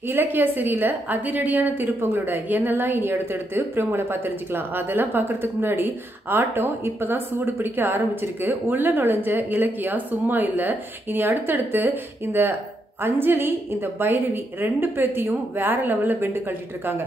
இலக்கிய சிறியில அதிரடியான திருப்பங்களோட என்னெல்லாம் இனி அடுத்தடுத்து ப்ரோமோல பார்த்து தெரிஞ்சுக்கலாம். அதெல்லாம் பார்க்கறதுக்கு முன்னாடி ஆட்டம் இப்பதான் சூடு பிடிக்க ஆரம்பிச்சிருக்கு. உள்ள நுழைஞ்ச இலக்கியா சும்மா இல்ல. இனி அடுத்தடுத்து இந்த அஞ்சலி இந்த பைரவி ரெண்டு பேர்த்தையும் வேற லெவல்ல பெண்டு கழட்டிட்டு இருக்காங்க.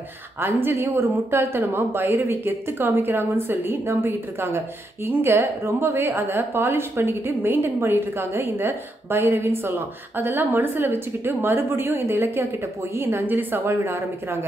அஞ்சலியும் ஒரு முட்டாள்தனமா பைரவி கெத்து காமிக்கிறாங்கன்னு சொல்லி நம்பிக்கிட்டு இருக்காங்க. இங்க ரொம்பவே அதை பாலிஷ் பண்ணிக்கிட்டு மெயின்டைன் பண்ணிட்டு இருக்காங்க இந்த பைரவின்னு சொல்லலாம். அதெல்லாம் மனசுல வச்சுக்கிட்டு மறுபடியும் இந்த இலக்கியா கிட்ட போய் இந்த அஞ்சலி சவால் விட ஆரம்பிக்கிறாங்க.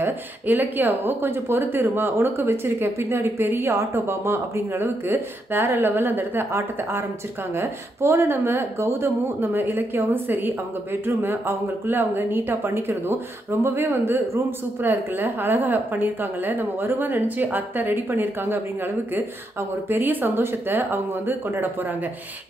இலக்கியாவோ கொஞ்சம் பொறுத்துருமா உனக்கு வச்சிருக்கேன் பின்னாடி பெரிய ஆட்டோபாமா அப்படிங்கிற அளவுக்கு வேற லெவல் அந்த இடத்த ஆட்டத்தை ஆரம்பிச்சிருக்காங்க. போல நம்ம கௌதமும் நம்ம இலக்கியாவும் சரி அவங்க பெட்ரூமை அவங்களுக்குள்ள அவங்க நீட்டாக பண்ணிக்கிறதும் ரொம்பவே வந்து ரூம் சூப்பராக இருக்குல்ல? அழகாக பண்ணியிருக்காங்கல்ல? நம்ம வருவான்னு நினச்சி அத்தை ரெடி பண்ணியிருக்காங்க அப்படிங்கிற அளவுக்கு அவங்க ஒரு பெரிய சந்தோஷத்தை அவங்க வந்து கொண்டாட போகிறாங்க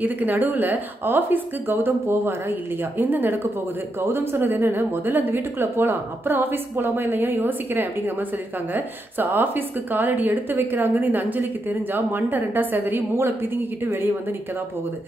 இதுக்கு நடுவில் ஆஃபீஸ்க்கு கௌதம் போவாரா இல்லையா? என்ன நடக்க போகுது? கௌதம் சொன்னது என்னென்னா முதல்ல அந்த வீட்டுக்குள்ளே போகலாம் அப்புறம் ஆஃபீஸ்க்கு போகலாமா இல்லையா? யோசிக்கிறேன் அப்படிங்கிற மாதிரி சொல்லியிருக்காங்க. ஸோ ஆஃபீஸ்க்கு காலடி எடுத்து வைக்கிறாங்கன்னு இந்த அஞ்சலிக்கு தெரிஞ்சால் மண்டை ரெண்டாக செதறி மூளை பிதுங்கிக்கிட்டு வெளியே வந்து நிற்க தான் போகுது.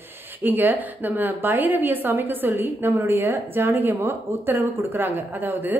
இங்கே நம்ம பைரவியை சமைக்க சொல்லி நம்மளுடைய ஜானகியமோ உத்தரவு கொடுக்குறாங்க. அதாவது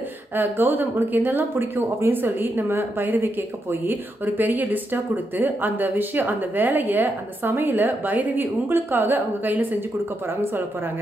கௌதம் உனக்கு என்னெல்லாம் பிடிக்கும் அப்படின்னு சொல்லி நம்ம பைரவி கேட்க போய் ஒரு பெரிய லிஸ்டா கொடுத்து அந்த விஷயம் அந்த வேலையை அந்த சமையல பைரவி உங்களுக்காக அவங்க கையில் செஞ்சு கொடுக்க போகிறாங்கன்னு சொல்ல போகிறாங்க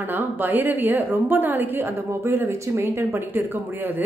ஆனால் பைரவியை ரொம்ப நாளைக்கு அந்த மொபைலை வச்சு மெயின்டைன் பண்ணிட்டு இருக்க முடியாது.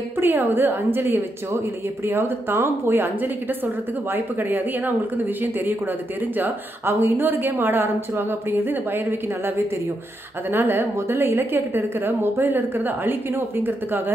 எப்படியாவது அஞ்சலியை வச்சோ இல்லை எப்படியாவது தான் போய் அஞ்சலி கிட்ட சொல்றதுக்கு வாய்ப்பு கிடையாது. ஏன்னா அவங்களுக்கு இந்த விஷயம் தெரியக்கூடாது. தெரிஞ்சா அவங்க இன்னொரு கேம் ஆட ஆரம்பிச்சிருவாங்க அப்படிங்கிறது இந்த பைரவிக்கு நல்லாவே தெரியும். அதனால முதல்ல இலக்கிய கிட்ட இருக்கிற மொபைலில் இருக்கிறத அழிக்கணும் அப்படிங்கிறதுக்காக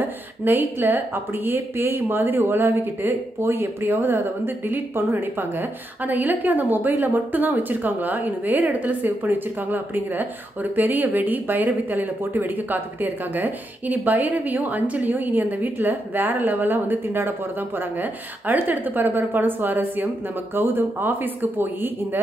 நைட்ல அப்படியே பேய் மாதிரி ஓலாவிக்கிட்டு போய் எப்படியாவது அதை வந்து டிலீட் பண்ணணும்னு நினைப்பாங்க. ஆனா இலக்கிய அந்த மொபைலில் மட்டும் தான் வச்சிருக்காங்களா? இன்னும் வேற இடத்துல சேவ் பண்ணி வச்சிருக்காங்களா? அப்படிங்கிற ஒரு பெரிய வெடி பைரவி தலையில போட்டு வெடிக்க காத்துக்கிட்டே இருக்காங்க. இனி பைரவியும் அஞ்சலியும் இனி அந்த வீட்டுல வேற லெவலா வந்து திண்டாட போகிறதான் போறாங்க. அடுத்தடுத்து பரபரப்பான சுவாரஸ்யம் நம்ம கௌதம் ஆபீஸ்க்கு போய் இந்த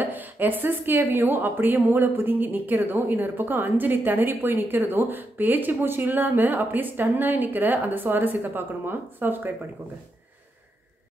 எஸ்எஸ்கேவையும் அப்படியே மூளை புதுங்கி நிக்கிறதும் இன்னொரு பக்கம் அஞ்சலி திணறி போய் நிக்கிறதும் பேச்சு மூச்சு இல்லாம அப்படியே ஸ்டன் நிற்கிற நிக்கிற அந்த சுவாரஸ்யத்தை பார்க்கணுமா? சப்ஸ்கிரைப் பண்ணிக்கோங்க.